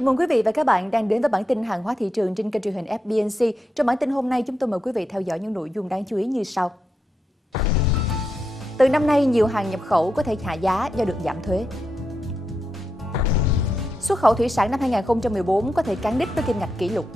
Chào mừng quý vị và các bạn đang đến với bản tin hàng hóa thị trường trên kênh truyền hình FBNC. Trong bản tin hôm nay, chúng tôi mời quý vị theo dõi những nội dung đáng chú ý như sau. Từ năm nay, nhiều hàng nhập khẩu có thể hạ giá do được giảm thuế. Xuất khẩu thủy sản năm 2014 có thể cán đích với kim ngạch kỷ lục.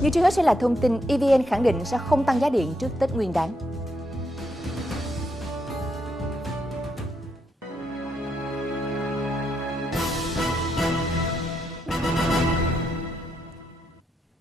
Như trước hết sẽ là thông tin EVN khẳng định sẽ không tăng giá điện trước Tết Nguyên đán.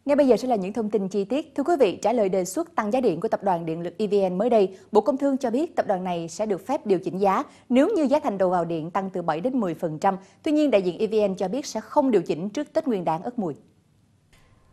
Ngay bây giờ sẽ là những thông tin chi tiết. Thưa quý vị, trả lời đề xuất tăng giá điện của tập đoàn điện lực EVN mới đây, Bộ Công Thương cho biết tập đoàn này sẽ được phép điều chỉnh giá nếu như giá thành đầu vào điện tăng từ 7 đến 10%. Tuy nhiên, đại diện EVN cho biết sẽ không điều chỉnh trước Tết Nguyên đán Ất Mùi.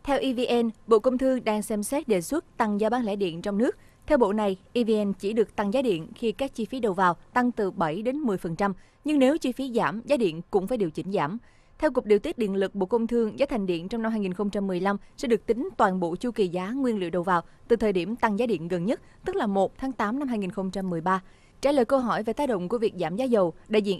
Theo EVN, Bộ Công Thương đang xem xét đề xuất tăng giá bán lẻ điện trong nước. Theo bộ này, EVN chỉ được tăng giá điện khi các chi phí đầu vào tăng từ 7 đến 10%, nhưng nếu chi phí giảm, giá điện cũng phải điều chỉnh giảm. Theo Cục Điều tiết Điện lực Bộ Công Thương, giá thành điện trong năm 2015 sẽ được tính toàn bộ chu kỳ giá nguyên liệu đầu vào từ thời điểm tăng giá điện gần nhất, tức là 1 tháng 8 năm 2013. Trả lời câu hỏi về tác động của việc giảm giá dầu, đại diện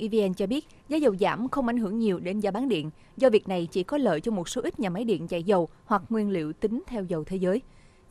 EVN cho biết giá dầu giảm không ảnh hưởng nhiều đến giá bán điện, do việc này chỉ có lợi cho một số ít nhà máy điện chạy dầu hoặc nguyên liệu tính theo dầu thế giới.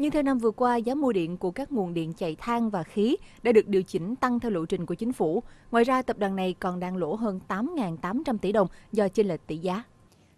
Nhưng theo năm vừa qua, giá mua điện của các nguồn điện chạy than và khí đã được điều chỉnh tăng theo lộ trình của chính phủ. Ngoài ra, tập đoàn này còn đang lỗ hơn 8.800 tỷ đồng do chênh lệch tỷ giá.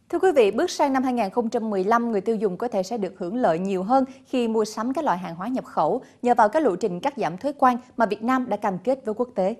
Thưa quý vị, bước sang năm 2015, người tiêu dùng có thể sẽ được hưởng lợi nhiều hơn khi mua sắm các loại hàng hóa nhập khẩu nhờ vào các lộ trình cắt giảm thuế quan mà Việt Nam đã cam kết với quốc tế.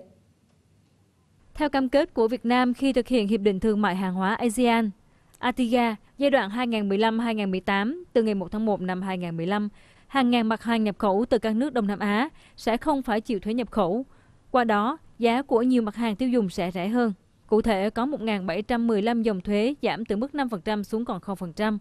Theo cam kết của Việt Nam khi thực hiện Hiệp định Thương mại Hàng hóa ASEAN, ATIGA giai đoạn 2015-2018 từ ngày 1 tháng 1 năm 2015, hàng ngàn mặt hàng nhập khẩu từ các nước Đông Nam Á sẽ không phải chịu thuế nhập khẩu. Qua đó, giá của nhiều mặt hàng tiêu dùng sẽ rẻ hơn. Cụ thể, có 1.715 dòng thuế giảm từ mức 5% xuống còn 0%.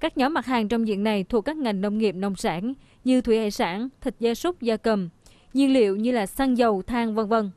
Các nhóm mặt hàng trong diện này thuộc các ngành nông nghiệp nông sản như thủy hải sản, thịt gia súc, gia cầm, nhiên liệu như là xăng dầu, than vân vân.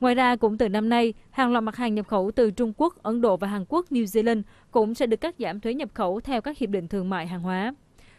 Ngoài ra, cũng từ năm nay, hàng loạt mặt hàng nhập khẩu từ Trung Quốc, Ấn Độ và Hàn Quốc, New Zealand cũng sẽ được cắt giảm thuế nhập khẩu theo các hiệp định thương mại hàng hóa.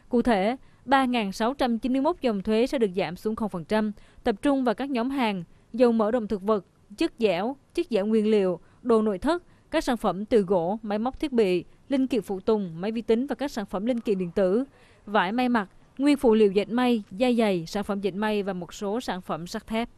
Cụ thể, 3.691 dòng thuế sẽ được giảm xuống 0%, tập trung vào các nhóm hàng dầu mỡ động thực vật, chất dẻo, chất dẻo nguyên liệu, đồ nội thất, các sản phẩm từ gỗ, máy móc thiết bị, linh kiện phụ tùng, máy vi tính và các sản phẩm linh kiện điện tử, vải may mặc, nguyên phụ liệu dệt may, da dày, sản phẩm dệt may và một số sản phẩm sắt thép.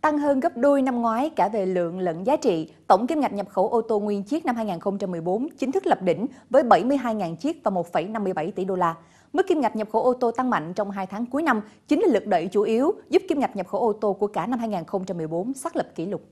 Tăng hơn gấp đôi năm ngoái cả về lượng lẫn giá trị, tổng kim ngạch nhập khẩu ô tô nguyên chiếc năm 2014 chính thức lập đỉnh với 72.000 chiếc và 1,57 tỷ đô la. Mức kim ngạch nhập khẩu ô tô tăng mạnh trong 2 tháng cuối năm chính là lực đẩy chủ yếu giúp kim ngạch nhập khẩu ô tô của cả năm 2014 xác lập kỷ lục.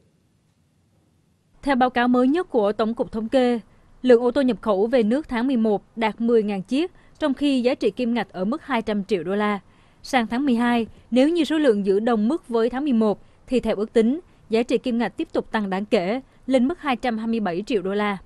Theo báo cáo mới nhất của Tổng cục Thống kê, lượng ô tô nhập khẩu về nước tháng 11 đạt 10.000 chiếc, trong khi giá trị kim ngạch ở mức 200 triệu đô la. Sang tháng 12, nếu như số lượng giữ đồng mức với tháng 11, thì theo ước tính, giá trị kim ngạch tiếp tục tăng đáng kể, lên mức 227 triệu đô la.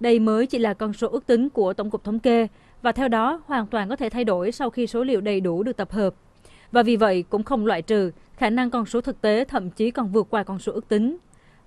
Đây mới chỉ là con số ước tính của Tổng cục Thống kê và theo đó hoàn toàn có thể thay đổi sau khi số liệu đầy đủ được tập hợp. Và vì vậy cũng không loại trừ khả năng con số thực tế thậm chí còn vượt qua con số ước tính.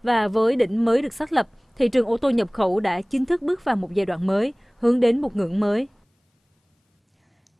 Và với đỉnh mới được xác lập, thị trường ô tô nhập khẩu đã chính thức bước vào một giai đoạn mới, hướng đến một ngưỡng mới.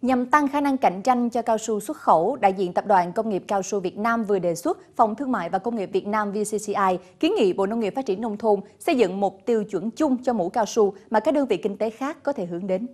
Nhằm tăng khả năng cạnh tranh cho cao su xuất khẩu, đại diện Tập đoàn Công nghiệp Cao su Việt Nam vừa đề xuất Phòng Thương mại và Công nghiệp Việt Nam VCCI kiến nghị Bộ Nông nghiệp Phát triển Nông thôn xây dựng một tiêu chuẩn chung cho mũ cao su mà các đơn vị kinh tế khác có thể hướng đến.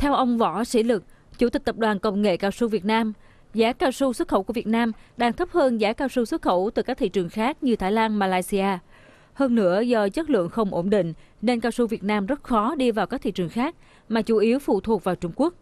Theo ông Võ Sĩ Lực, Chủ tịch Tập đoàn Công nghệ Cao su Việt Nam, giá cao su xuất khẩu của Việt Nam đang thấp hơn giá cao su xuất khẩu từ các thị trường khác như Thái Lan, Malaysia. Hơn nữa, do chất lượng không ổn định, nên cao su Việt Nam rất khó đi vào các thị trường khác, mà chủ yếu phụ thuộc vào Trung Quốc.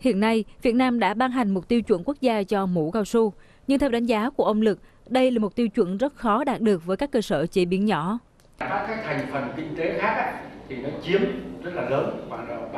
Hiện nay, Việt Nam đã ban hành một tiêu chuẩn quốc gia cho mũ cao su, nhưng theo đánh giá của ông Lực, đây là một tiêu chuẩn rất khó đạt được với các cơ sở chế biến nhỏ. Các cái thành phần kinh tế khác thì nó chiếm rất là lớn, khoảng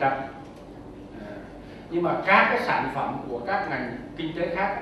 70% nhưng mà các cái sản phẩm của các ngành kinh tế khác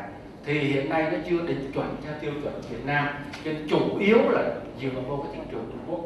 thì hiện nay nó chưa định chuẩn theo tiêu chuẩn Việt Nam. Nên chủ yếu là dựa vào cái thị trường Trung Quốc.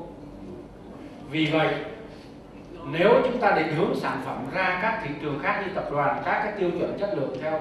Vì vậy, nếu chúng ta định hướng sản phẩm ra các thị trường khác như tập đoàn, các cái tiêu chuẩn chất lượng theo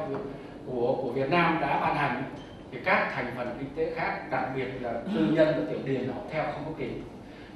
của của Việt Nam đã ban hành, thì các thành phần kinh tế khác, đặc biệt là tư nhân và tiểu điền họ theo không có kịp.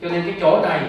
Cho nên cái chỗ này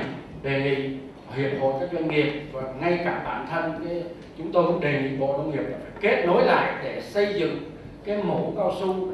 đề nghị hiệp hội các doanh nghiệp và ngay cả bản thân cái chúng tôi cũng đề nghị bộ nông nghiệp phải kết nối lại để xây dựng cái mẫu cao su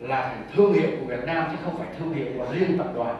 là thương hiệu của Việt Nam chứ không phải thương hiệu của riêng tập đoàn.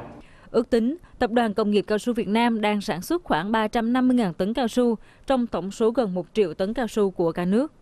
Ước tính, Tập đoàn Công nghiệp Cao su Việt Nam đang sản xuất khoảng 350.000 tấn cao su trong tổng số gần 1 triệu tấn cao su của cả nước.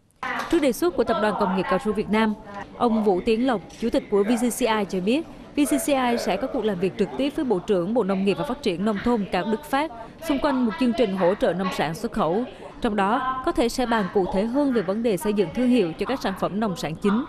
Trước đề xuất của Tập đoàn Công nghiệp Cao su Việt Nam, ông Vũ Tiến Lộc, Chủ tịch của VCCI cho biết, VCCI sẽ có cuộc làm việc trực tiếp với Bộ trưởng Bộ Nông nghiệp và Phát triển Nông thôn Cao Đức Phát xung quanh một chương trình hỗ trợ nông sản xuất khẩu. Trong đó, có thể sẽ bàn cụ thể hơn về vấn đề xây dựng thương hiệu cho các sản phẩm nông sản chính.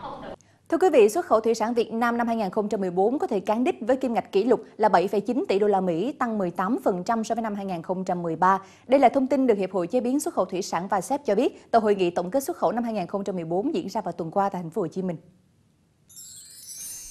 Thưa quý vị, xuất khẩu thủy sản Việt Nam năm 2014 có thể cán đích với kim ngạch kỷ lục là 7,9 tỷ đô la Mỹ, tăng 18% so với năm 2013. Đây là thông tin được Hiệp hội chế biến xuất khẩu thủy sản và xếp cho biết tại hội nghị tổng kết xuất khẩu năm 2014 diễn ra vào tuần qua tại thành phố Hồ Chí Minh.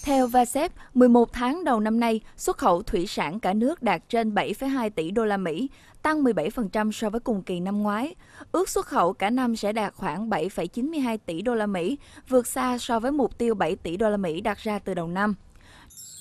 Theo VASEP, 11 tháng đầu năm nay, xuất khẩu thủy sản cả nước đạt trên 7,2 tỷ đô la Mỹ, tăng 17% so với cùng kỳ năm ngoái. Ước xuất khẩu cả năm sẽ đạt khoảng 7,92 tỷ đô la Mỹ, vượt xa so với mục tiêu 7 tỷ đô la Mỹ đặt ra từ đầu năm.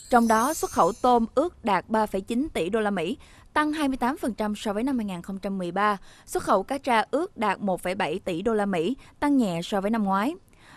Trong đó, xuất khẩu tôm ước đạt 3,9 tỷ đô la Mỹ, tăng 28% so với năm 2013. Xuất khẩu cá tra ước đạt 1,7 tỷ đô la Mỹ, tăng nhẹ so với năm ngoái.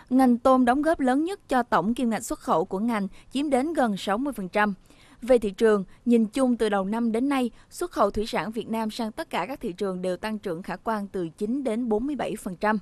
Ngành tôm đóng góp lớn nhất cho tổng kim ngạch xuất khẩu của ngành, chiếm đến gần 60%. Về thị trường, nhìn chung từ đầu năm đến nay, xuất khẩu thủy sản Việt Nam sang tất cả các thị trường đều tăng trưởng khả quan từ 9 đến 47%.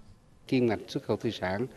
Kim ngạch xuất khẩu thủy sản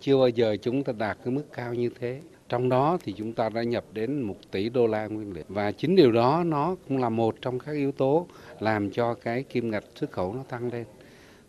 chưa bao giờ chúng ta đạt cái mức cao như thế. Trong đó thì chúng ta đã nhập đến 1 tỷ đô la nguyên liệu. Và chính điều đó nó cũng là một trong các yếu tố làm cho cái kim ngạch xuất khẩu nó tăng lên.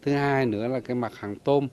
Thứ hai nữa là cái mặt hàng tôm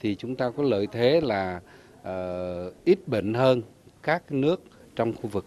thì chúng ta có lợi thế là uh, ít bệnh hơn các nước trong khu vực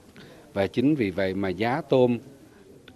và chính vì vậy mà giá tôm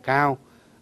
cao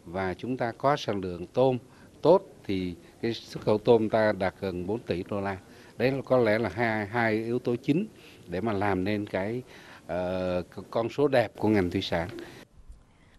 và chúng ta có sản lượng tôm tốt thì cái xuất khẩu tôm ta đạt gần 4 tỷ đô la. Đấy là có lẽ là hai hai yếu tố chính để mà làm nên cái uh, con số đẹp của ngành thủy sản.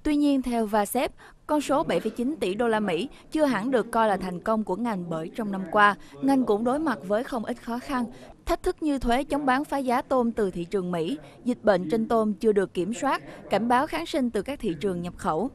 Tuy nhiên, theo VASEP, con số 7,9 tỷ đô la Mỹ chưa hẳn được coi là thành công của ngành bởi trong năm qua, ngành cũng đối mặt với không ít khó khăn. Thách thức như thuế chống bán phá giá tôm từ thị trường Mỹ, dịch bệnh trên tôm chưa được kiểm soát, cảnh báo kháng sinh từ các thị trường nhập khẩu.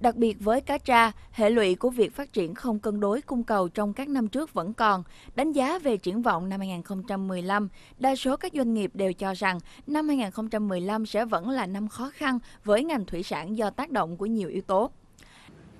Đặc biệt với cá tra, hệ lụy của việc phát triển không cân đối cung cầu trong các năm trước vẫn còn. Đánh giá về triển vọng năm 2015, đa số các doanh nghiệp đều cho rằng năm 2015 sẽ vẫn là năm khó khăn với ngành thủy sản do tác động của nhiều yếu tố.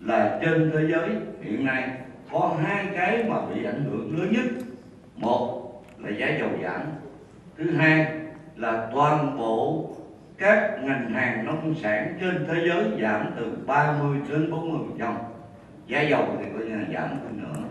Là trên thế giới hiện nay có hai cái mà bị ảnh hưởng lớn nhất. Một là giá dầu giảm. Thứ hai là toàn bộ các ngành hàng nông sản trên thế giới giảm từ 30 đến 40 phần trăm. Giá dầu thì coi như là giảm hơn nữa.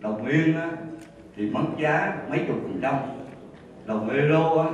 Đồng yên á, thì mất giá mấy chục phần trăm. Đồng euro á,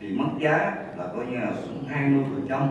thì mất giá là coi như là cũng 20 phần trăm.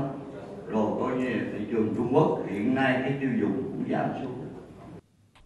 Rồi coi như là thị trường Trung Quốc hiện nay cái tiêu dùng cũng giảm xuống.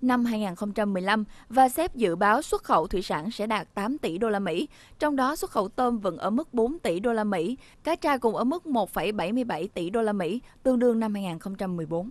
Năm 2015, VASEP dự báo xuất khẩu thủy sản sẽ đạt 8 tỷ đô la Mỹ, trong đó xuất khẩu tôm vẫn ở mức 4 tỷ đô la Mỹ, cá tra cũng ở mức 1,77 tỷ đô la Mỹ, tương đương năm 2014.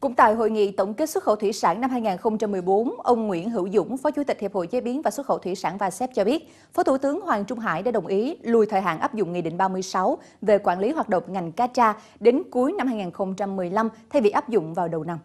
Cũng tại hội nghị tổng kết xuất khẩu thủy sản năm 2014, ông Nguyễn Hữu Dũng, Phó Chủ tịch Hiệp hội Chế biến và Xuất khẩu Thủy sản VASEP cho biết, Phó Thủ tướng Hoàng Trung Hải đã đồng ý lùi thời hạn áp dụng Nghị định 36 về quản lý hoạt động ngành cá tra đến cuối năm 2015 thay vì áp dụng vào đầu năm.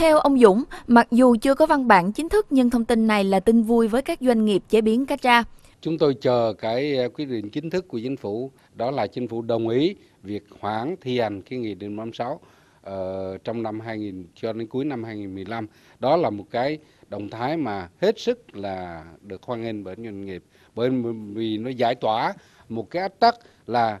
Theo ông Dũng, mặc dù chưa có văn bản chính thức nhưng thông tin này là tin vui với các doanh nghiệp chế biến cá tra. Chúng tôi chờ cái eh, quyết định chính thức của chính phủ, đó là chính phủ đồng ý việc hoãn thi hành cái nghị định 56 uh, ờ, trong năm 2000 cho đến cuối năm 2015. Đó là một cái động thái mà hết sức là được hoan nghênh bởi doanh nghiệp bởi vì nó giải tỏa một cái ách tắc là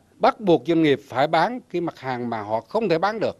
bắt buộc doanh nghiệp phải bán cái mặt hàng mà họ không thể bán được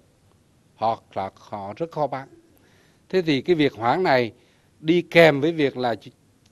hoặc là họ rất khó bán thế thì cái việc hoãn này đi kèm với việc là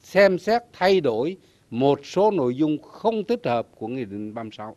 xem xét thay đổi một số nội dung không thích hợp của nghị định 36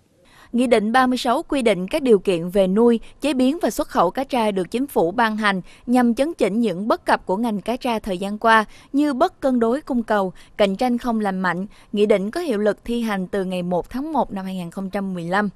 Nghị định 36 quy định các điều kiện về nuôi, chế biến và xuất khẩu cá tra được chính phủ ban hành nhằm chấn chỉnh những bất cập của ngành cá tra thời gian qua như bất cân đối cung cầu, cạnh tranh không lành mạnh. Nghị định có hiệu lực thi hành từ ngày 1 tháng 1 năm 2015.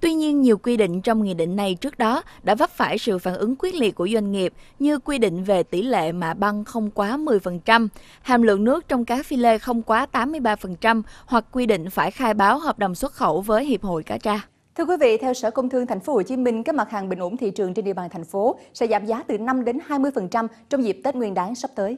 Tuy nhiên, nhiều quy định trong nghị định này trước đó đã vấp phải sự phản ứng quyết liệt của doanh nghiệp như quy định về tỷ lệ mạ băng không quá 10%, hàm lượng nước trong cá phi lê không quá 83% hoặc quy định phải khai báo hợp đồng xuất khẩu với Hiệp hội Cá tra. Thưa quý vị, theo Sở Công Thương Thành phố Hồ Chí Minh, các mặt hàng bình ổn thị trường trên địa bàn thành phố sẽ giảm giá từ 5 đến 20% trong dịp Tết Nguyên đán sắp tới.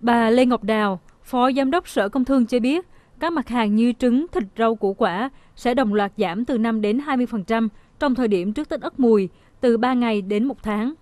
Bà Lê Ngọc Đào, Phó Giám đốc Sở Công Thương cho biết, Các mặt hàng như trứng, thịt, rau, củ quả sẽ đồng loạt giảm từ 5 đến 20% trong thời điểm trước Tết Ất Mùi, từ 3 ngày đến 1 tháng.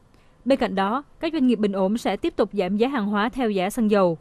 Bên cạnh đó, các doanh nghiệp bình ổn sẽ tiếp tục giảm giá hàng hóa theo giá xăng dầu.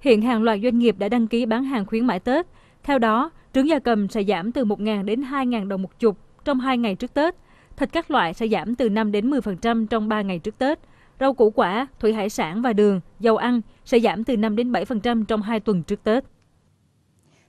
Hiện hàng loạt doanh nghiệp đã đăng ký bán hàng khuyến mãi Tết. Theo đó, trứng gia cầm sẽ giảm từ 1.000 đến 2.000 đồng một chục trong 2 ngày trước Tết. Thịt các loại sẽ giảm từ 5 đến 10% trong 3 ngày trước Tết. Rau củ quả, thủy hải sản và đường, dầu ăn sẽ giảm từ 5 đến 7% trong 2 tuần trước Tết.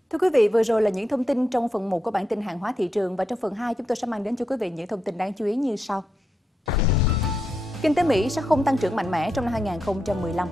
Thưa quý vị, vừa rồi là những thông tin trong phần 1 của bản tin hàng hóa thị trường và trong phần 2 chúng tôi sẽ mang đến cho quý vị những thông tin đáng chú ý như sau. Kinh tế Mỹ sẽ không tăng trưởng mạnh mẽ trong năm 2015.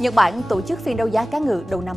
Nhật Bản tổ chức phiên đấu giá cá ngừ đầu năm.